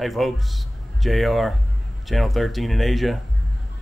Hey folks, JR, Channel 13 in Asia.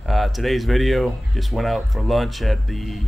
Uh, today's video just went out for lunch at the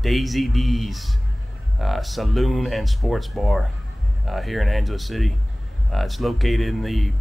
Daisy D's uh, Saloon and Sports Bar uh, here in Angeles City. Uh, it's located in the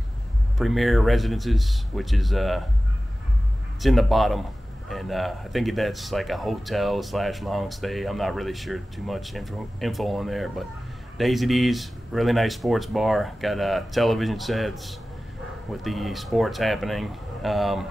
Premier Residences, which is uh, it's in the bottom, and uh, I think that's like a hotel slash long stay. I'm not really sure too much info, info on there, but Daisy D's, really nice sports bar. Got uh, television sets with the sports happening. Um,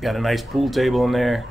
got a nice pool table in there.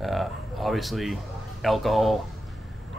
Uh, obviously, alcohol.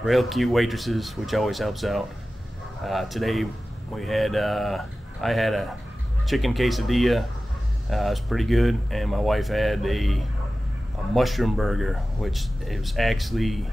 Real cute waitresses, which always helps out. Uh, today we had uh, I had a chicken quesadilla. Uh, it's pretty good, and my wife had a, a mushroom burger, which is actually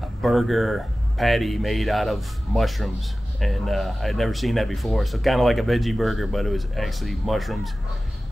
a burger patty made out of mushrooms and uh, I had never seen that before. So kind of like a veggie burger, but it was actually mushrooms.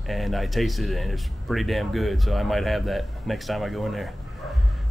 And I tasted it, and it's pretty damn good. So I might have that next time I go in there.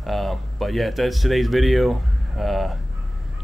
Um, but yeah, that's today's video. Uh,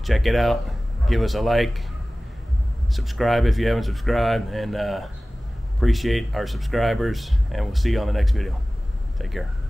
check it out. Give us a like. Subscribe if you haven't subscribed, and uh, appreciate our subscribers. And we'll see you on the next video. Take care.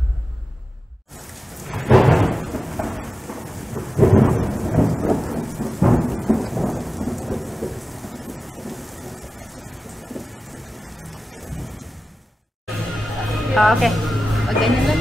Oh, oke. Okay. Bagiannya.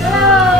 Halo.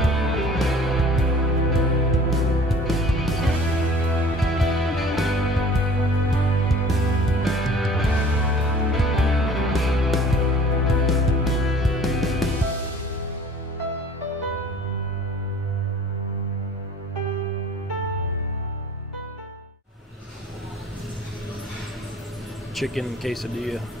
Chicken quesadilla.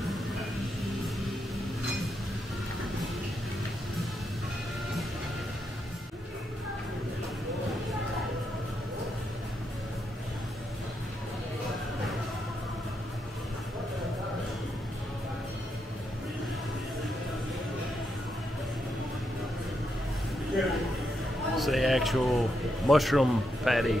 It's the actual mushroom patty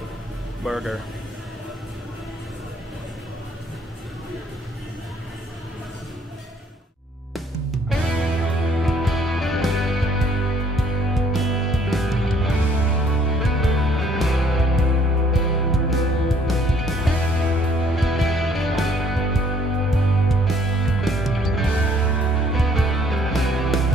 burger.